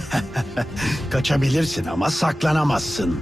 Kaçabilirsin ama saklanamazsın.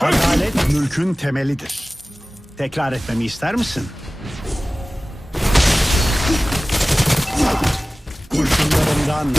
Adalet mülkün temelidir. Tekrar etmemi ister misin? Kurşunlarımdan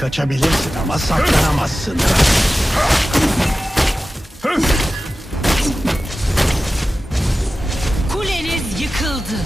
Kaçabilirsin ama saklanamazsın. Yıkıldı.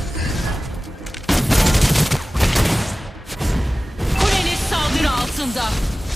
Kuleniz saldırı altında.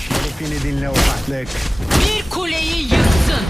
Şerefini dinle ufaklık. Bir kuleyi yıktın.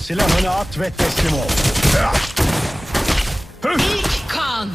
Silahını at ve teslim ol. İlk kan.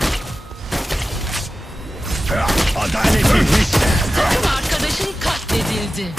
Adaleti hisset. Takım arkadaşın katledildi.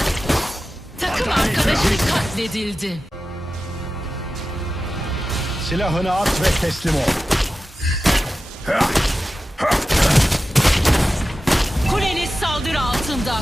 Takım arkadaşın katledildi. Silahını at ve teslim ol. Kuleniz saldırı altında.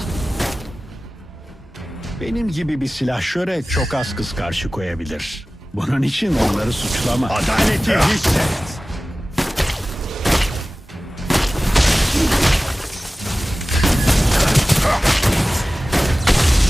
Benim gibi bir silahşöre çok az kız karşı koyabilir. Bunun için onları suçlama. Adaleti hisset.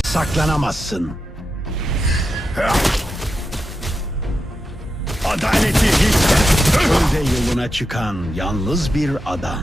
Saklanamazsın. Adaleti hisset. Çölde yoluna çıkan yalnız bir adam.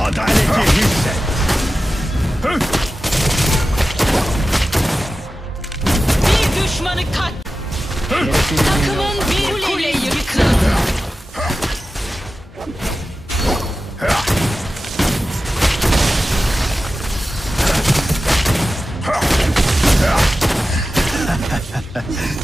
Adaleti hisset. Bir düşmanı kat. Takımın bir kule yıkıldı.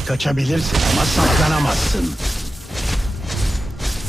Kaçabilirsin ama saklanamazsın.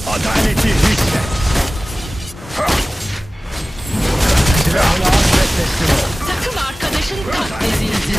Adaleti hisset. Silahını al ve teslim ol. Takım arkadaşın katledildi.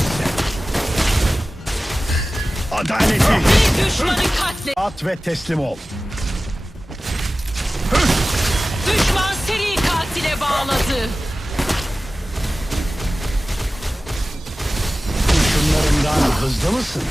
Adaleti. Bir düşmanı katle. At ve teslim ol. Düşman seri katile bağladı. Kurşunlarından hızlı mısın?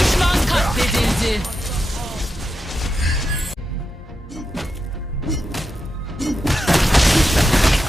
Düşman katledildi.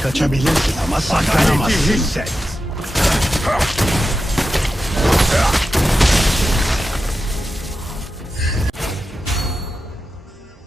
Kaçabilirsin ama saklanamazsın. Hisset.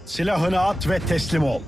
Silahını at ve teslim ol.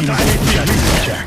Adalet kucaklayacak.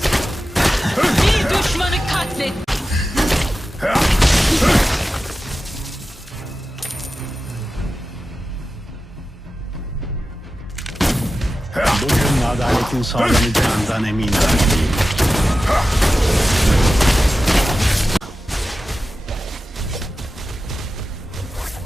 Bir düşmanı katlet. Bugün adaletin sağlanacağından eminim. değilim.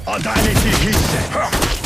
Adaleti hisset.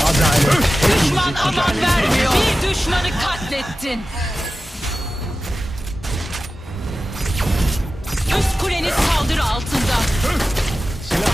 Adalet. Düşman aman vermiyor. Bir düşmanı katlettin.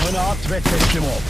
Silahını at ve teslim ol.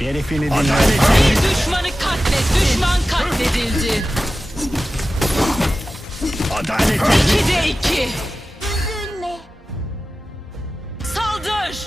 Şerefini dinle. Bir düşmanı katlet. Düşman katledildi. Adalet. İki de iki. Üzülme. Saldır.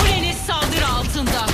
Kuleniz saldırı altında.